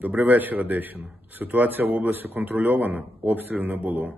Добрий вечір, Одещина. Ситуація в області контрольована, обстрілів не було.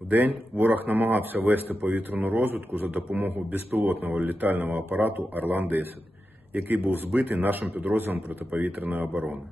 Вдень ворог намагався вести повітряну розвідку за допомогою безпілотного літального апарату Орлан-10, який був збитий нашим підрозділом протиповітряної оборони.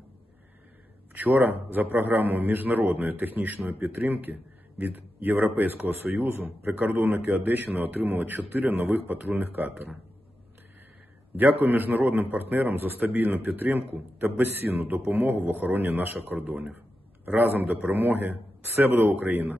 Вчора, за програмою міжнародної технічної підтримки від Європейського Союзу, прикордонники Одещини отримали 4 нових патрульних катера. Дякую міжнародним партнерам за стабільну підтримку та безцінну допомогу в охороні наших кордонів. Разом до перемоги! Все буде Україна!